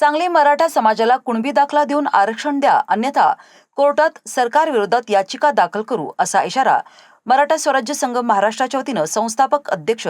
सांगली मराठा समाजाला कुणबी दाखला देऊन आरक्षण द्या अन्यथा कोर्टात सरकार विरोधात याचिका दाखल करू असा इशारा मराठा स्वराज्य संघ महाराष्ट्राच्या वतीनं संस्थापक अध्यक्ष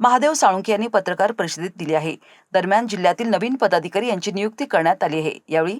महादेव साळुंखे यांनी पत्रकार परिषदेत दिली आहे. दरम्यान जिल्ह्यातील नवीन पदाधिकारी यांची नियुक्ती करण्यात आली आहे. यावेळी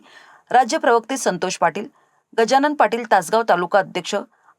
राज्य प्रवक्ते संतोष पाटील गजानन पाटील तासगाव तालुका अध्यक्ष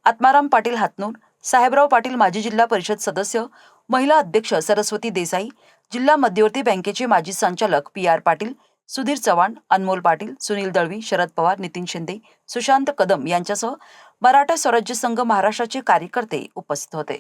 आत्माराम पाटील हातनूर साहेबराव पाटील माजी जिल्हा परिषद सदस्य महिला अध्यक्ष सरस्वती देसाई जिल्हा मध्यवर्ती बँकेचे माजी संचालक पी आर पाटील सुधीर चव्हाण अनमोल पाटील सुनील दळवी शरद पवार नितीन शिंदे सुशांत कदम यांच्यासह मराठा स्वराज्य संघ महाराष्ट्राचे कार्यकर्ते उपस्थित होते.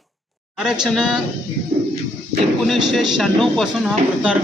आरक्षण एकोणीसशे शहाण्णवपासून हा प्रकार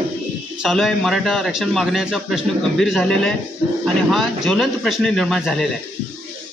चालू आहे. मराठा आरक्षण मागण्याचा प्रश्न गंभीर झालेला आहे आणि हा ज्वलंत प्रश्न निर्माण झालेला आहे.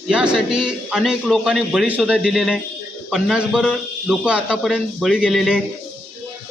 यासाठी अनेक लोकांनी बळीसुद्धा दिलेले आहे. पन्नासभर लोक आतापर्यंत बळी गेलेले आहेत.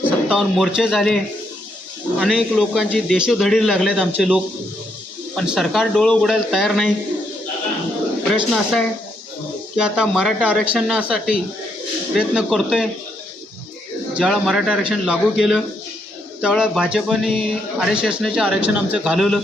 सत्तावन्न मोर्चे झाले. अनेक लोकांची देशोधडी आहेत आमचे लोक. पण सरकार डोळं उघडायला तयार नाही. प्रश्न असा आहे की आता मराठा आरक्षणासाठी प्रयत्न करतो आहे ज्यावेळा मराठा आरक्षण लागू केलं त्यावेळा भाजपने आर एस एसनेचे आरक्षण आमचं घालवलं.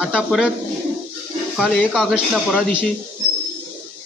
आता परत काल एक ऑगस्टला परादिशी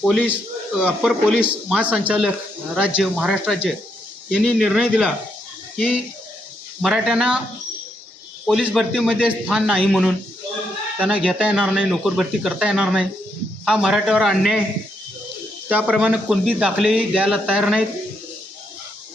पोलीस अप्पर पोलीस महासंचालक राज्य महाराष्ट्र राज्य यांनी निर्णय दिला की मराठ्यांना पोलीस भरतीमध्ये स्थान नाही म्हणून त्यांना घेता येणार नाही नोकर भरती करता येणार नाही. हा मराठ्यावर अन्याय. आहे. त्याप्रमाणे कुणबी दाखलेही द्यायला तयार नाहीत.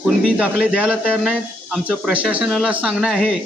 कुणबी दाखले द्यायला तयार नाहीत. आमचं प्रशासनाला सांगणं आहे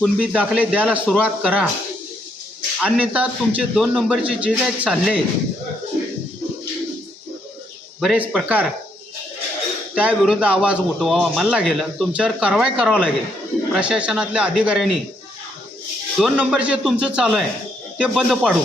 कुणबी दाखले द्यायला सुरुवात करा. अन्यथा तुमचे दोन नंबरचे जे काही चालले बरेच प्रकार त्याविरुद्ध आवाज उठवावा मला लागेल आणि तुमच्यावर कारवाई करावं लागेल. प्रशासनातल्या अधिकाऱ्यांनी दोन नंबर जे तुमचं चालू आहे ते बंद पाडू.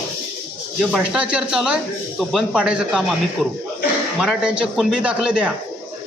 जे भ्रष्टाचार चालू आहे तो बंद पाडायचं काम आम्ही करू. मराठ्यांचे कुणबी दाखले द्या.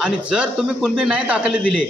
आणि जर तुम्ही कुणबी नाही दाखले दिले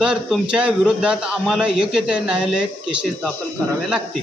तर तुमच्या विरोधात आम्हाला योग्य त्या न्यायालयात केसेस दाखल करावे लागतील.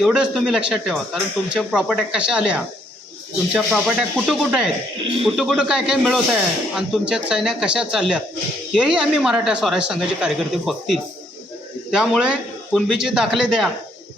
एवढंच तुम्ही लक्षात ठेवा कारण तुमच्या प्रॉपर्ट्या कशा आल्या तुमच्या प्रॉपर्ट्या कुठं कुठं आहेत? कुठं कुठं काय काय मिळवत आहे? आणि तुमच्या सैन्या कशा चालल्यात? हेही आम्ही मराठा स्वराज्य संघाचे कार्यकर्ते बघतील. त्यामुळे कुणबीचे दाखले द्या.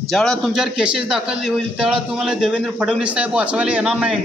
ज्यावेळा तुमच्यावर केसेस दाखल होईल त्यावेळा तुम्हाला देवेंद्र फडणवीस साहेब वाचवायला येणार नाही.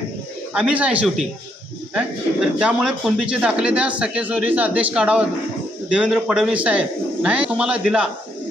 आम्हीच आहे शेवटी. तर त्यामुळे कुणबीचे दाखले द्या सखेसोरीचा आदेश काढावा देवेंद्र फडणवीस साहेब. नाही तुम्हाला दिला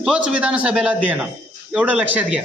तोच विधानसभेला देणार. एवढं लक्षात घ्या.